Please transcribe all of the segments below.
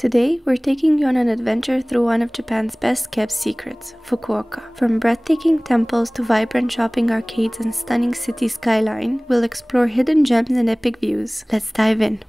Today, we're taking you on an adventure through one of Japan's best kept secrets, Fukuoka. From breathtaking temples to vibrant shopping arcades and stunning city skyline, we'll explore hidden gems and epic views. Let's dive in.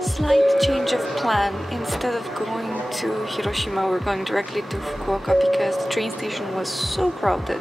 Slight change of plan. Instead of going to Hiroshima, we're going directly to Fukuoka because the train station was so crowded.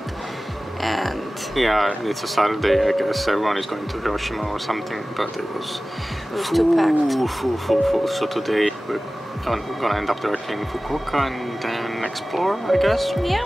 And Yeah, it's a Saturday. I guess everyone is going to Hiroshima or something, but it was It was too packed. full, full, full, full. So today we're gonna end up directly in Fukuoka and then explore, I guess. yeah,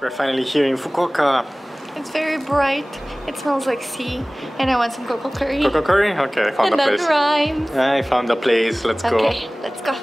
We're finally here in Fukuoka. it's very bright. It smells like sea. And I want some CoCo curry. Coco curry? Okay, I found and a place. rhymes. I found a place. Let's go. Okay, let's go.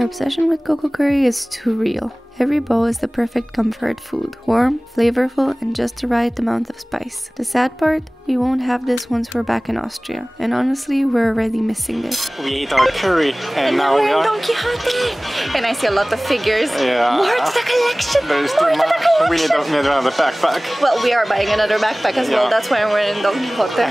Our obsession with CoCo curry is too real. Every bowl is the perfect comfort food warm, flavorful, and just the right amount of spice. The sad part? We won't have this once we're back in Austria, and honestly, we're already missing it. We ate our curry and, now we are. in Don Quijote! And I see a lot of figures. Yeah. More to the collection! There is More too to the much. We need, collection! a, need another backpack. Well, we are buying another backpack as well. That's why we're in Don Quijote. I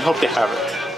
hope they have it.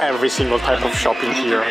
Every single type of shopping here.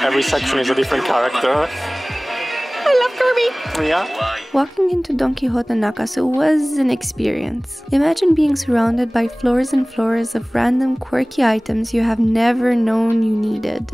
Every section is a different character. I love Kirby! Yeah. Walking into Don Quijote Nakasu was an experience. Imagine being surrounded by floors and floors of random quirky items you have never known you needed.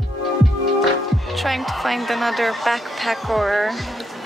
Trying to find another backpack or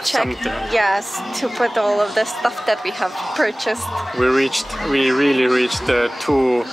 check, Something. yes, to put all of the stuff that we have purchased. We reached. We really reached the two.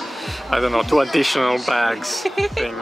I don't know, two additional bags thing.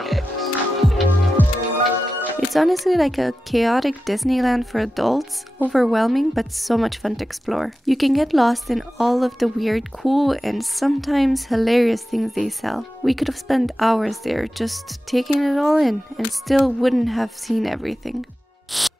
It's honestly like a chaotic Disneyland for adults, overwhelming but so much fun to explore. You can get lost in all of the weird, cool, and sometimes hilarious things they sell. We could have spent hours there just taking it all in and still wouldn't have seen everything.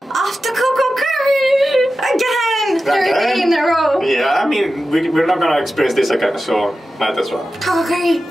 Off to Coco Curry! Again! Third day in a row! Yeah, I mean, we, we're not gonna experience this again, so might as well. Coco Curry!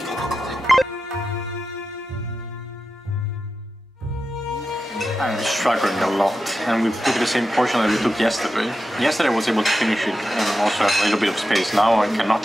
I'm struggling a lot, and we took the same portion that we took yesterday. Yesterday I was able to finish it, and also have a little bit of space. Now I cannot.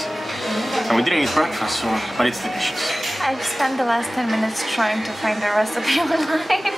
And we didn't eat breakfast, so but it's delicious. I've spent the last 10 minutes trying to find the recipe online.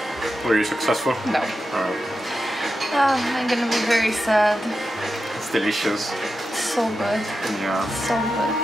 Were you successful? No. Uh, Oh, I'm gonna be very sad. It's delicious. So good. Yeah. So good.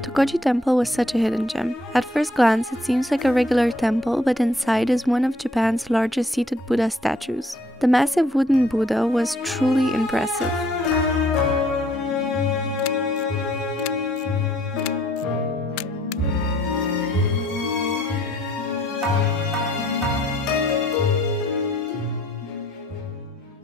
Tochoji Temple was such a hidden gem. At first glance, it seems like a regular temple, but inside is one of Japan's largest seated Buddha statues. The massive wooden Buddha was truly impressive.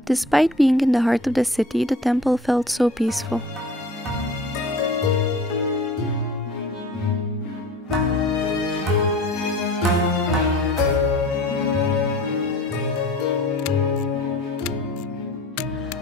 Despite being in the heart of the city, the temple felt so peaceful.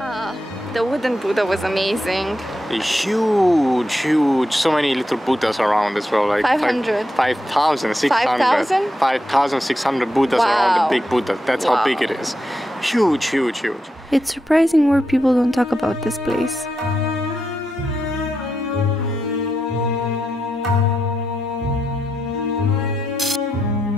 Ah, the wooden Buddha was amazing. A huge, huge, so many little Buddhas around as well. Like 500. 5,600. 5,000? 5,600 Buddhas around the big Buddha. That's how big it is. Huge, huge, huge. It's surprising where people don't talk about this place.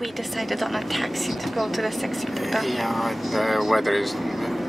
We decided on a taxi to go to the sexy Buddha. Yeah, the weather is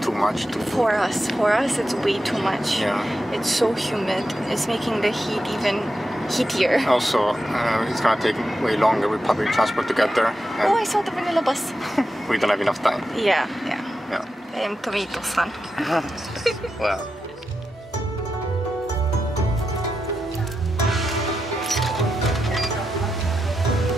too much to For us, for us, it's way too much. Yeah. It's so humid. It's making the heat even heatier. Also, uh, it's gonna take way longer with public transport to get there, Oh, I saw the vanilla bus. we don't have enough time. yeah, yeah. Yeah. I am tomato-san. Well.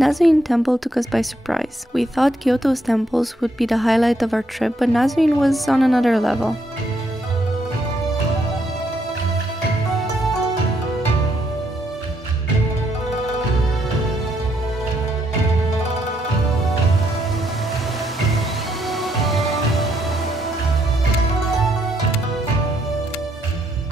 Nanzoin Temple took us by surprise. We thought Kyoto's temples would be the highlight of our trip, but Nanzoin was on another level.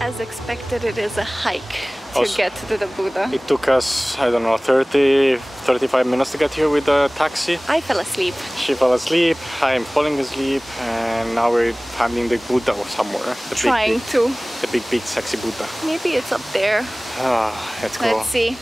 As expected, it is a hike to Also- get to the Buddha. It took us, I don't know, 30, 35 minutes to get here with the taxi. I fell asleep. She fell asleep, I'm falling asleep, and now we're finding the Buddha or somewhere. The Trying big, to. the big, big, sexy Buddha. Maybe it's up there. Ah, let's go. Let's see.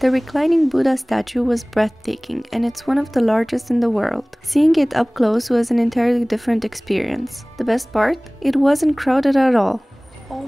The reclining Buddha statue was breathtaking, and it's one of the largest in the world. Seeing it up close was an entirely different experience. The best part? It wasn't crowded at all.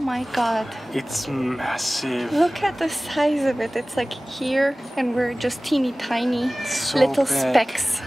Oh my god. It's massive. Look at the size of it. It's like here, and we're just teeny tiny So little big. specks.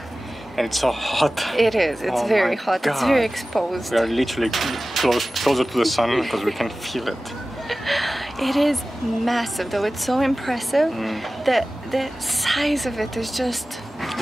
And it's so hot. It is. It's Oh very hot. It's very exposed. We are literally close, closer to the sun because we can feel it. It is massive, though. It's so impressive. Mm. The the size of it is just.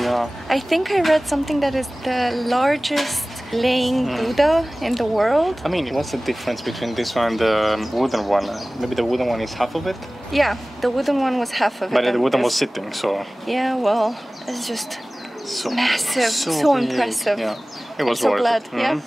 Yeah. I think I read something that is the largest laying Mm. Buddha in the world. I mean, what's the difference between this one and the wooden one? Maybe the wooden one is half of it, Yeah, the wooden one was half of it. but the and wooden was sitting, so Yeah, well, it's just so Massive, so big. impressive. Yeah, it was so worth glad. it. Yeah. Mhm.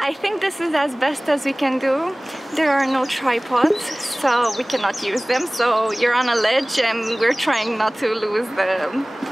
I think this is as best as we can do. There are no tripods, so we cannot use them. So you're on a ledge, and we're trying not to lose the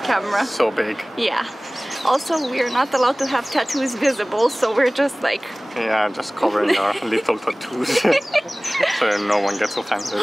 camera. So big. Yeah. Also, we're not allowed to have tattoos visible, so we're just like, Yeah, just covering our little tattoos, so no one gets offended.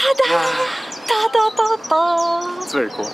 ta-da, ta-da-da-da. It's very cool.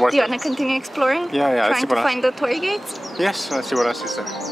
Worth Do you want to continue exploring? Yeah, yeah, let's Trying see to find the torii gates? Yes, let's see what else is there.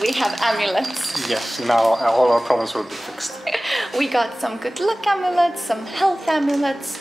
Very we have amulets. Yes, now all our problems will be fixed. We got some good luck amulets, some health amulets,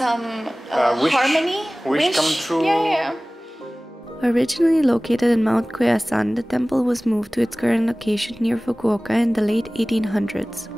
some uh, Uh, wish- harmony. wish come true. Yeah, yeah. Originally located in Mount Koyasan, the temple was moved to its current location near Fukuoka in the late 1800s.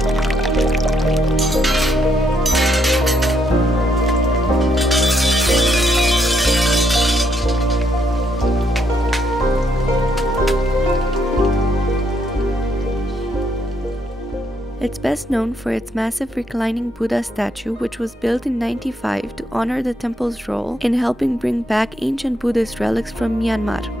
It's best known for its massive reclining Buddha statue, which was built in 95 to honor the temple's role in helping bring back ancient Buddhist relics from Myanmar.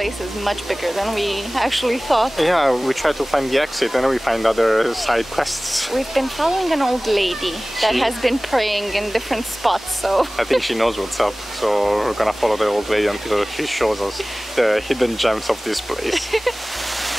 Place is much bigger than we actually thought. Yeah, we try to find the exit and we find other side quests. We've been following an old lady that She- has been praying in different spots, so I think she knows what's up, so we're gonna follow the old lady until she shows us the hidden gems of this place.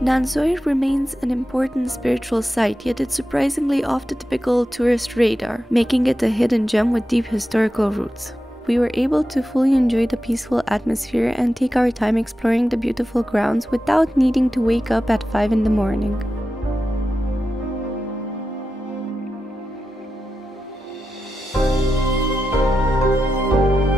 Nanzoin remains an important spiritual site, yet it's surprisingly off the typical tourist radar, making it a hidden gem with deep historical roots. We were able to fully enjoy the peaceful atmosphere and take our time exploring the beautiful grounds without needing to wake up at 5 in the morning.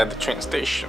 At the train station.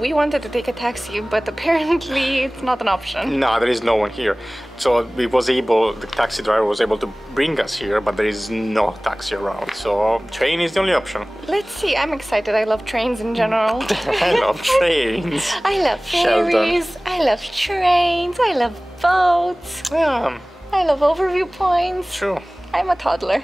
we wanted to take a taxi, but apparently it's not an option. No, there is no one here. So we was able, the taxi driver was able to bring us here, but there is no taxi around. So train is the only option. Let's see. I'm excited. I love trains in general. I love trains. I love Sheldon. ferries. I love trains. I love boats. Yeah, I love overview points. true. I'm a toddler.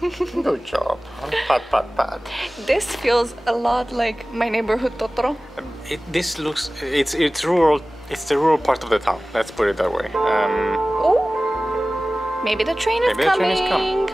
Good job. Pat, pat, pat. This feels a lot like my neighborhood Totoro. It, this looks, it's it's rural. It's the rural part of the town. Let's put it that way. Um, Oh, maybe the train is Maybe the train is coming.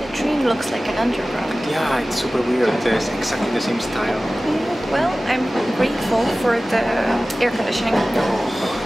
The train looks like an underground. yeah, it's super weird. It's exactly the same style. Well, I'm grateful for the air conditioning.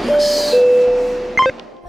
Yes.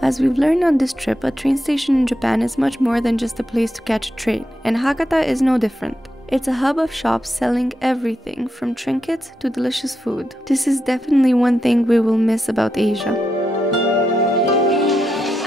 As we've learned on this trip, a train station in Japan is much more than just a place to catch a train, and Hakata is no different. It's a hub of shops selling everything from trinkets to delicious food. This is definitely one thing we will miss about Asia.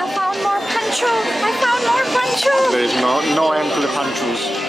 I found more pancho! I found more pancho! There is no no end to the panchos.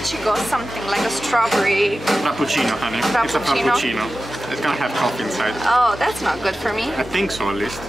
Ichigo, something like a strawberry. Frappuccino, honey. It's a Frappuccino? frappuccino. It's gonna have coffee inside. Oh, that's not good for me. I think so, at least.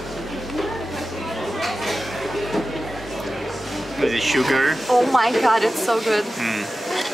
Is it sugar? Oh my god, it's so good. Hmm.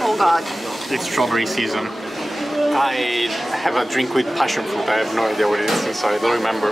Oh god. It's strawberry season. I have a drink with passion fruit. I have no idea what it is inside. I don't remember.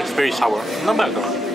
It's very sour. Not bad though.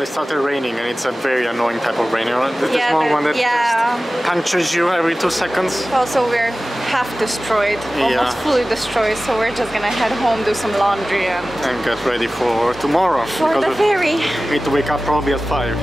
It started raining and it's a very annoying type of rain. You know, the Yeah, small one that yeah. just punctures you every two seconds. Also, we're half destroyed, almost Yeah. fully destroyed, so we're just gonna head home, do some laundry, and And get ready for tomorrow. for because the we ferry. need to wake up probably at 5.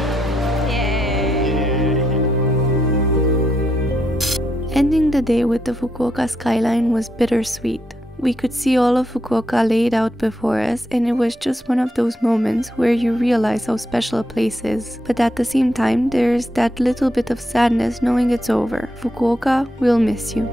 Ending the day with the Fukuoka skyline was bittersweet. We could see all of Fukuoka laid out before us, and it was just one of those moments where you realize how special a place is. But at the same time, there's that little bit of sadness knowing it's over. Fukuoka, we'll miss you.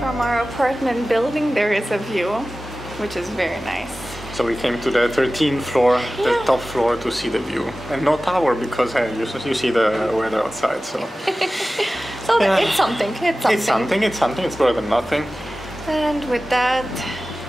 From our apartment building, there is a view, which is very nice. So we came to the 13th floor, the Yeah. top floor to see the view. And no tower because hey, you, you see the weather outside. So Uh, so Yeah. it's something. It's something. it's something, it's something, it's better than nothing. And with that,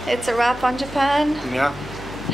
it's a wrap on Japan. Yeah.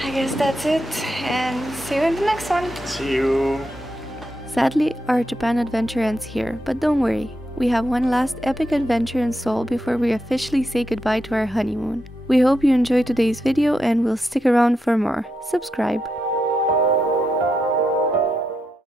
I guess that's it. And see you in the next one. See you. Sadly, our Japan adventure ends here, but don't worry. We have one last epic adventure in Seoul before we officially say goodbye to our honeymoon. We hope you enjoyed today's video and will stick around for more. Subscribe.